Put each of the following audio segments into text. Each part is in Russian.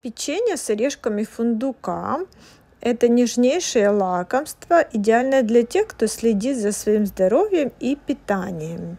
Печенье с орешками фундука – это нежнейшее лакомство, идеальное для тех, кто следит за своим здоровьем и питанием.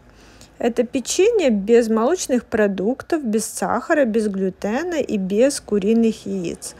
Это печенье без молочных продуктов, без сахара, без глютена и без куриных яиц.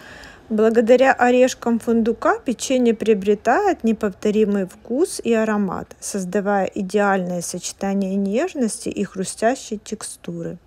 Благодаря орешкам фундука печенье приобретает неповторимый вкус и аромат, создавая идеальное сочетание нежности и хрустящей текстуры.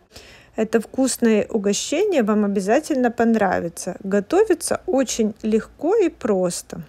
Это вкусное угощение вам обязательно понравится. Готовится очень легко и просто.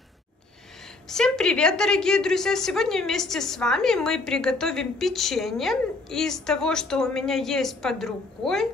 Всем привет, дорогие друзья! Сегодня вместе с вами мы приготовим печенье из того, что у меня есть под рукой.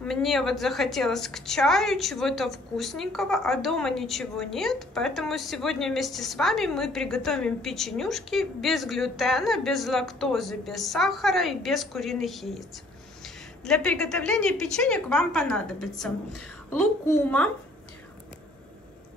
Мне вот захотелось к чаю чего-то вкусненького, а дома ничего нет. Поэтому сегодня вместе с вами мы приготовим печенюшки без глютена, без лактозы, без сахара и без куриных яиц. Для приготовления печенек вам понадобится лукума.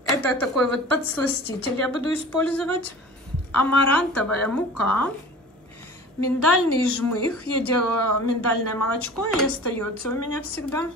Это такой вот подсластитель я буду использовать. Амарантовая мука. Миндальный жмых. Я делала миндальное молочко и остается у меня всегда.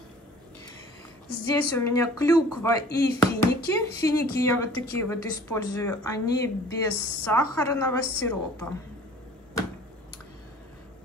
Здесь у меня клюква и финики. Финики я вот такие вот использую. Они без сахарного сиропа.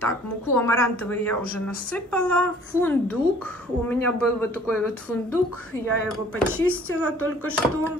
Так, муку амарантовую я уже насыпала. Фундук. У меня был вот такой вот фундук. Я его почистила только что.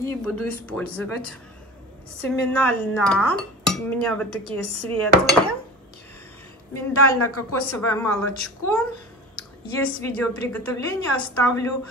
И буду использовать. Семена льна. У меня вот такие светлые. Миндально-кокосовое молочко. Есть видео приготовления. Оставлю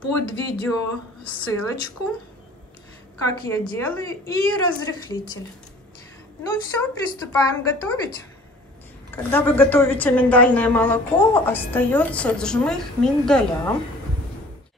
под видео ссылочку, как я делаю. И разрыхлитель. Ну все, приступаем готовить. Когда вы готовите миндальное молоко, остается жмых миндаля.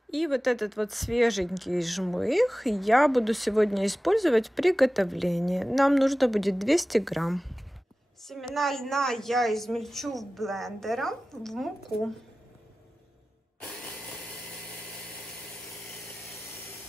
И вот этот вот свеженький жмых я буду сегодня использовать в приготовлении. Нам нужно будет 200 грамм. Семена льна я измельчу в блендером в муку.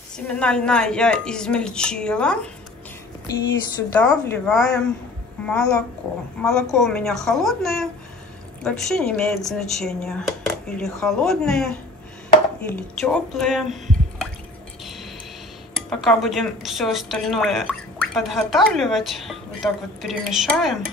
Семена льна я измельчила. И сюда вливаем молоко. Молоко у меня холодное, вообще не имеет значения. Или холодное, или теплое. Пока будем все остальное подготавливать, вот так вот перемешаем,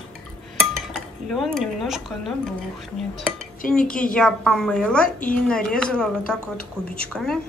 лен немножко набухнет. Финики я помыла и нарезала вот так вот кубичками.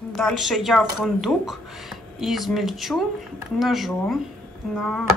Дальше я фундук измельчу ножом на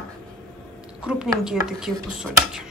крупненькие такие кусочки.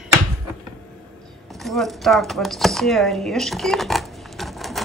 Вот так вот все орешки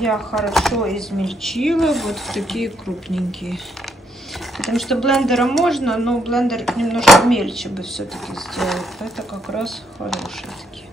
я хорошо измельчила вот в такие крупненькие. Потому что блендером можно, но блендер немножко мельче бы все-таки сделал. Это как раз хорошие такие.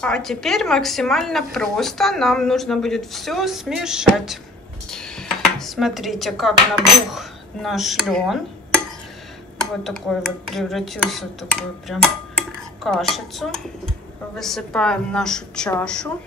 А теперь максимально просто. Нам нужно будет все смешать. Смотрите, как набух наш лен. Вот такой вот превратился в такую прям кашицу. Высыпаем нашу чашу.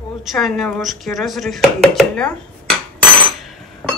Пол чайной ложки разрыхлителя.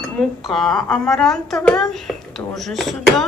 Мука амарантовая тоже сюда.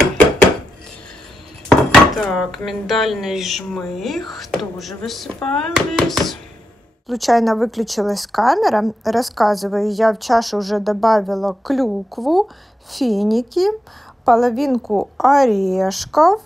Так, миндальный жмых тоже высыпаем весь. Случайно выключилась камера. Рассказываю, я в чашу уже добавила клюкву, финики, половинку орешков,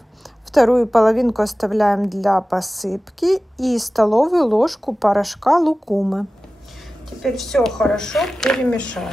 вторую половинку оставляем для посыпки и столовую ложку порошка лукумы. Теперь все хорошо перемешаем.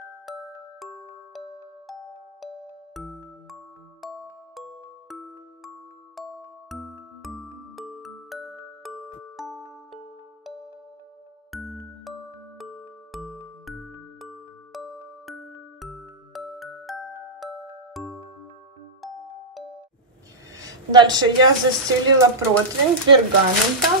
Дальше я застелила противень пергаментом.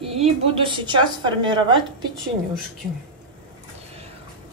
И буду сейчас формировать печенюшки.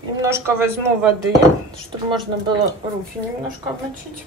Немножко возьму воды, чтобы можно было руки немножко обмочить.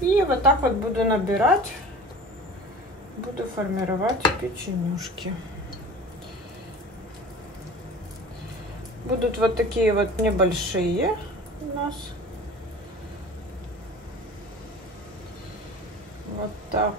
И вот так вот буду набирать. Буду формировать печенюшки. Будут вот такие вот небольшие у нас. Вот так.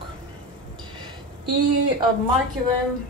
И обмакиваем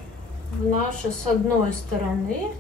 в наши с одной стороны.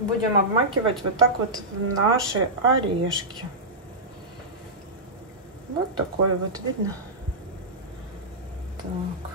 Будем обмакивать вот так вот в наши орешки. Вот такой вот, видно? Так.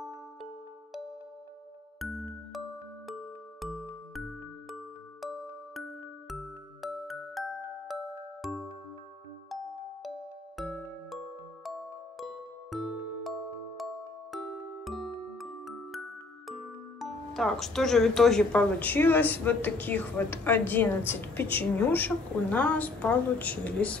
Так, что же в итоге получилось? Вот таких вот 11 печенюшек у нас получились.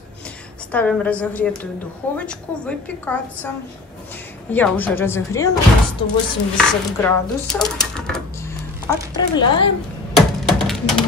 Ставим разогретую духовочку выпекаться. Я уже разогрела на 180 градусов. Отправляем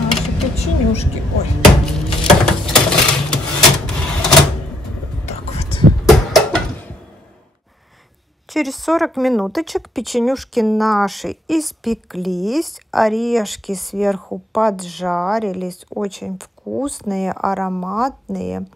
наши печенюшки. Ой, Через 40 минуточек печенюшки наши испеклись, орешки сверху поджарились, очень вкусные, ароматные.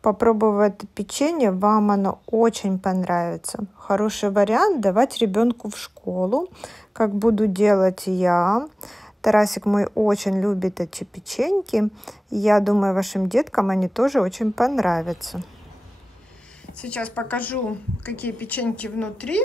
Попробуйте это печенье, вам оно очень понравится. Хороший вариант давать ребенку в школу, как буду делать я. Тарасик мой очень любит эти печеньки. Я думаю, вашим деткам они тоже очень понравятся. Сейчас покажу, какие печеньки внутри.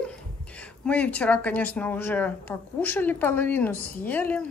Мы вчера, конечно, уже покушали половину, съели.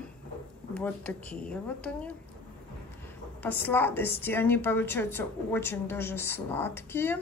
Вот такие вот они. По сладости они получаются очень даже сладкие.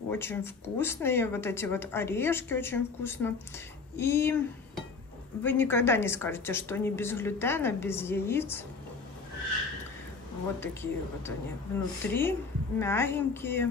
Очень вкусные. Вот эти вот орешки очень вкусно. И вы никогда не скажете, что они без глютена, без яиц. Вот такие вот они внутри, мягенькие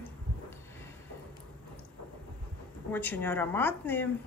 очень ароматные.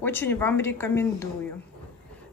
Очень вам рекомендую.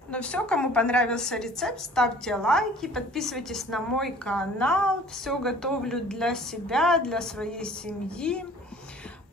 Ну все, кому понравился рецепт, ставьте лайки, подписывайтесь на мой канал. Все готовлю для себя, для своей семьи.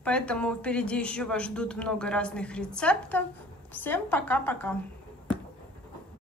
Поэтому впереди еще вас ждут много разных рецептов. Всем пока-пока!